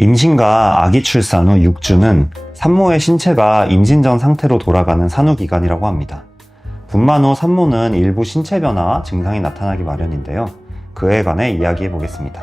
임신과 아기 출산 후 6주는 산모의 신체가 임신 전 상태로 돌아가는 산후 기간이라고 합니다. 분만 후 산모는 일부 신체 변화와 증상이 나타나기 마련인데요. 그에 관해 이야기해 보겠습니다.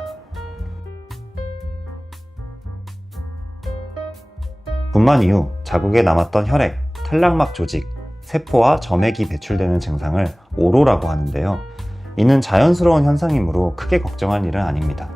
분만 이후 자국에 남았던 혈액, 탈락막 조직, 세포와 점액이 배출되는 증상을 오로라고 하는데요. 이는 자연스러운 현상이므로 크게 걱정할 일은 아닙니다.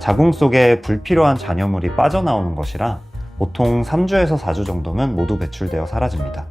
자궁 속에 불필요한 잔여물이 빠져나오는 것이라 보통 3주에서 4주 정도면 모두 배출되어 사라집니다.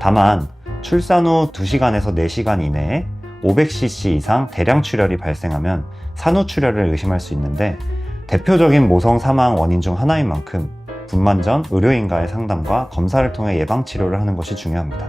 다만 출산 후 2시간에서 4시간 이내에 500cc 이상 대량 출혈이 발생하면 산후 출혈을 의심할 수 있는데 대표적인 모성 사망 원인 중 하나인 만큼 분만 전 의료인과의 상담과 검사를 통해 예방 치료를 하는 것이 중요합니다.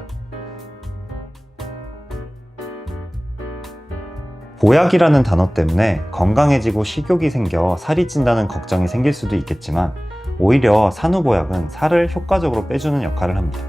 보약이라는 단어 때문에 건강해지고 식욕이 생겨 살이 찐다는 걱정이 생길 수도 있겠지만 오히려 산후보약은 살을 효과적으로 빼주는 역할을 합니다.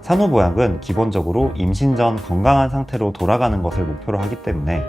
산후보약은 기본적으로 임신 전 건강한 상태로 돌아가는 것을 목표로 하기 때문에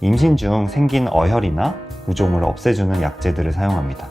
임신 중 생긴 어혈이나 부종을 없애주는 약재들을 사용합니다.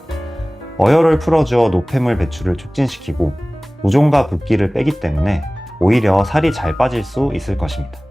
어혈을 풀어주어 노폐물 배출을 촉진시키고 부종과 붓기를 빼기 때문에 오히려 살이 잘 빠질 수 있을 것입니다.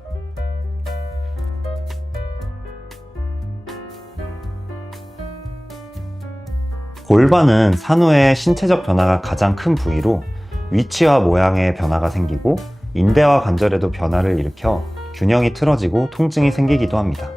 골반은 산후의 신체적 변화가 가장 큰 부위로 위치와 모양의 변화가 생기고 인대와 관절에도 변화를 일으켜 균형이 틀어지고 통증이 생기기도 합니다.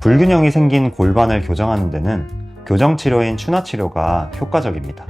불균형이 생긴 골반을 교정하는 데는 교정치료인 추나치료가 효과적입니다.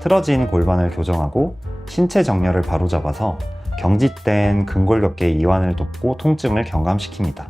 틀어진 골반을 교정하고 신체 정렬을 바로잡아서 경직된 근골격계 이완을 돕고 통증을 경감시킵니다.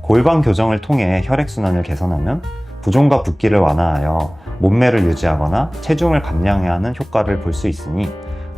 골반 교정을 통해 혈액순환을 개선하면 부종과 붓기를 완화하여 몸매를 유지하거나 체중을 감량하는 효과를 볼 수 있으니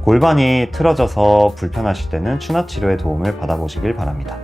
골반이 틀어져서 불편하실 때는 추나 치료의 도움을 받아보시길 바랍니다.